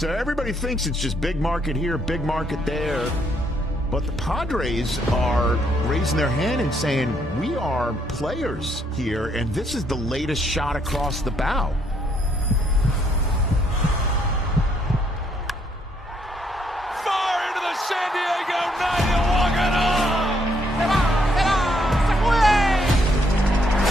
So everybody thinks it's just big market here, big market there. But the Padres are raising their hand and saying, we are players here, and this is the latest shot across the bow. Far into the San Diego night,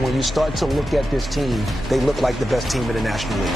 When you start to look at this team, they look like the best team in the National League.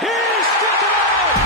He's struck it out!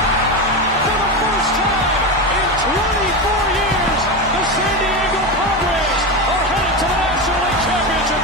For the first time in 24 years, the San Diego Padres are headed to the National League Championship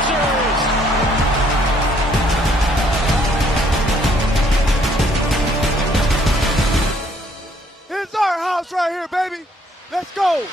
Series! It's our house right here, baby. Let's go.